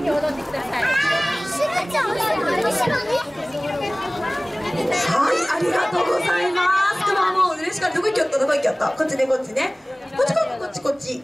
に踊ってください。ちゃん、ね。はい、ありがとうございます。もう嬉しかった。どこ行きよった？どこ行きよった？こっちねこっちね。こっちこっちこっち。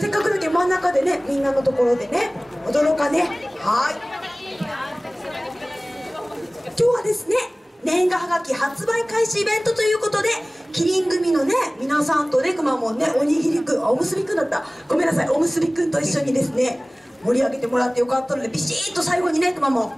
せっかくだけ真ん中でね、みんなのところでね、驚かね。はい。今日はですね、年賀はがき発売開始イベントということでキリン組のね皆さんとねくまモンねおにぎりくんおむすびくんだったごめんなさいおむすびくんと一緒にですね盛り上げてもらってよかったのでビシッと最後にねくまモン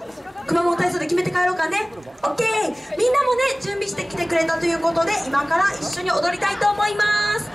くまモン体操で決めて帰ろうかね。オッケー！みんなもね準備してきてくれたということで今から一緒に踊りたいと思います。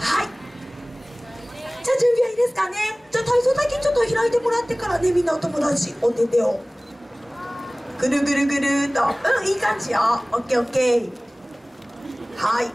はい。じゃあ準備はいいですかね。じゃあ体操だけちょっと開いてもらってからねみんなお友達お手手を。ぐるぐるぐるっと。うんいい感じよ。オッケーオッケー。はい。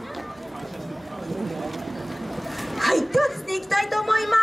はい。ではですねいきたいと思います。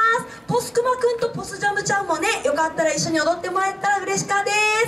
くんとポスジャムちゃんもねよかったら一緒に踊ってもらえたら嬉しかです